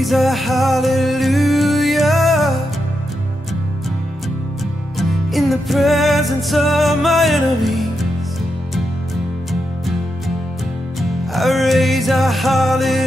praise, a hallelujah. In the presence of my enemies I raise a hallelujah.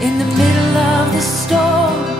in the middle of the storm.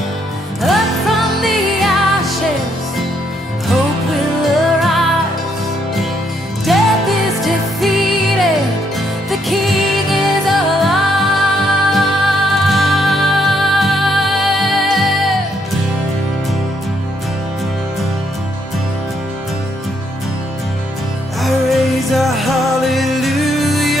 needs a hallelujah.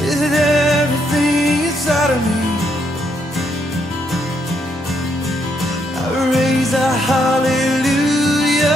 With everything inside of me, I raise a hallelujah.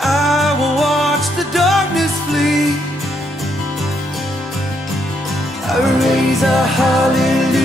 I will watch the darkness flee. I raise a hallelujah.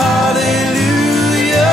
hallelujah.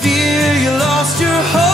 Fear you lost your hope.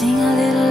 Sing a little